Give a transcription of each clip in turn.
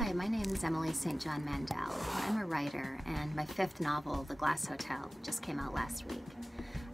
Hi, my name is Emily St. John Mandel. I'm a writer, and my fifth novel, The Glass Hotel, just came out last week.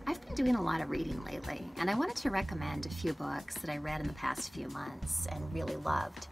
I've been doing a lot of reading lately, and I wanted to recommend a few books that I read in the past few months and really loved.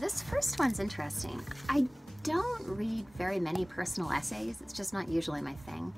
This first one's interesting. I don't read very many personal essays, it's just not usually my thing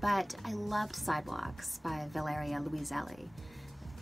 but I loved Sidewalks by Valeria Luiselli.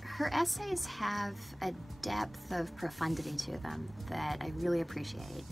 Her essays have a depth of profundity to them that I really appreciate.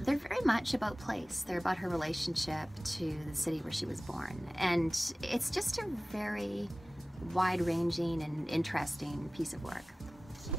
They're very much about place. They're about her relationship to the city where she was born. And it's just a very wide-ranging and interesting piece of work.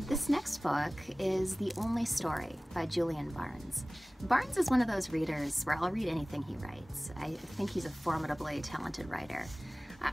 This next book is The Only Story by Julian Barnes. Barnes is one of those readers where I'll read anything he writes. I think he's a formidably talented writer.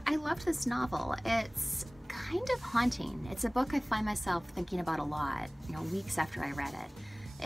I, loved this novel. It's kind of haunting. It's a book I find myself thinking about a lot, you know, weeks after I read it.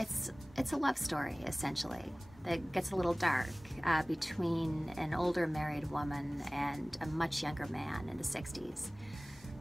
It's, it's a love story, essentially, that gets a little dark uh, between an older married woman and a much younger man in the 60s.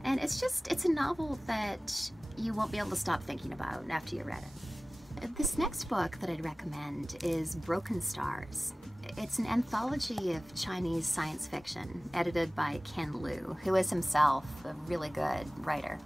And it's just, it's a novel that you won't be able to stop thinking about after you read it. This next book that I'd recommend is Broken Stars. It's an anthology of Chinese science fiction edited by Ken Liu, who is himself a really good writer.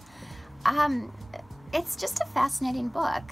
Um, it's just a fascinating book.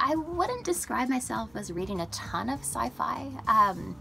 I wouldn't describe myself as reading a ton of sci-fi, um,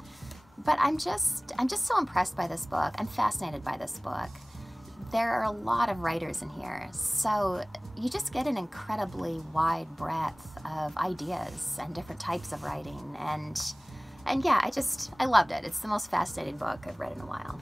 but I'm just I'm just so impressed by this book. I'm fascinated by this book there are a lot of writers in here, so you just get an incredibly wide breadth of ideas and different types of writing, and and yeah, I just I loved it. It's the most fascinating book I've read in a while.